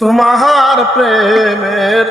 তোমার প্রেমের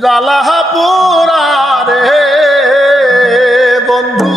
জ্বালা রে বন্ধু।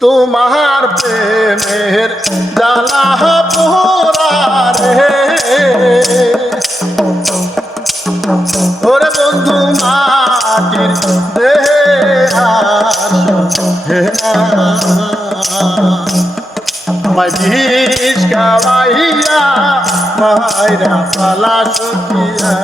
তোমার প্রেমের জ্বালা পোড়ারে ওরে বন্ধু মাটির দেহ মায়রা পালা সখিয়া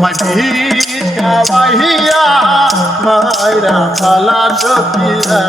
মাই বিষ গাওয়াইয়া পালা সখিয়া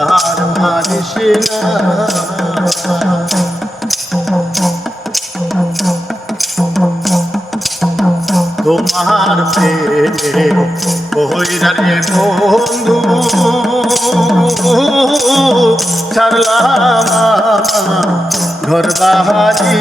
আর মারিস না। তোমার প্রেমে কইরা রে বন্ধু। ছাড়লাম ঘর বাহারি।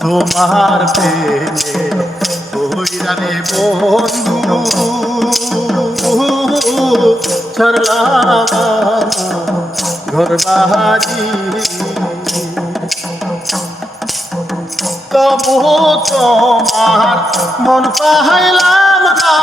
তোমার প্রেমে কইরা রে বন্ধু। ছাড়লাম ঘর বাহারি। তবু তোমার মন পাহাইলাম না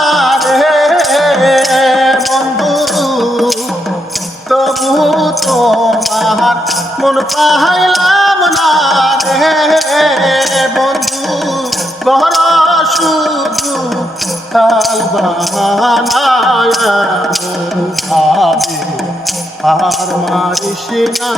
রে বন্ধু। তবু তোমার মন পাহাইলাম না রে বন্ধু। ঘর শুধু কাল ভাবে। আর মারিস না।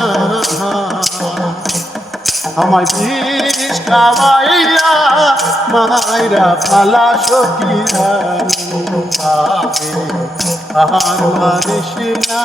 আমায় বিষ খাওয়াইয়া মাইরা ফালা আর মারিস না।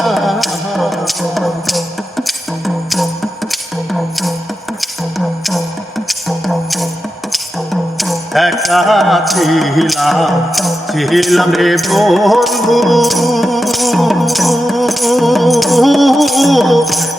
একা ছিলাম ছিলাম রে বন্ধু।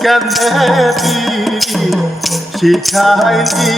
কেন্দে শিখাইলি।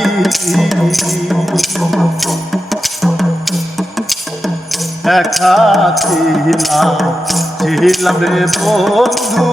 একা ছিলাম ছিলাম রে বন্ধু।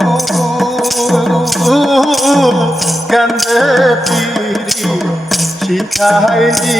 কেন্দে পিরি শিখাইলি।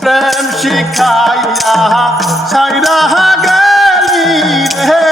প্রেম শিখাইয়া সাইরা গেলি রে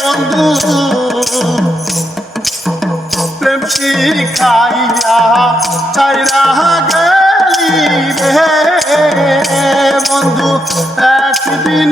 বন্ধু। প্রেম শিখাইয়া সাইরা গেলি রে। বন্ধু একদিন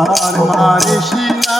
আর মারিস না।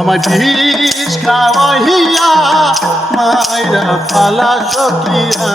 আমার বিষ খাওয়াইয়া মায়েরা পালা সকিয়া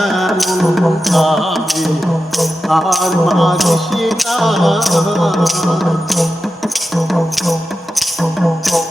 আর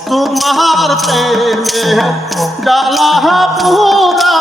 তোমার প্রেমে ডালা পুরা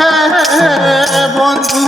রে বন্ধু।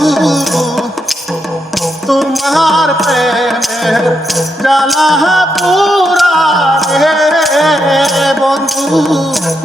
তোমার প্রেমে ডালা পুরা রে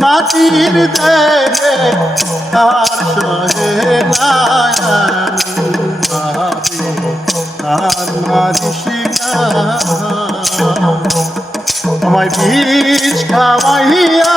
মাটির দেহে আর সহে আর মারিস না আমায় বীজ খাওয়াইয়া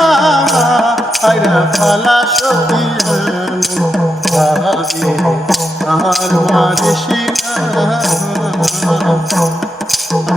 আইরা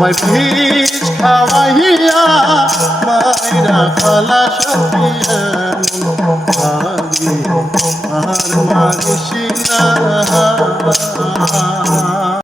আমায় বীজ খাওয়াইয়া মায়েরা ফালা সখিয়া আর মারিস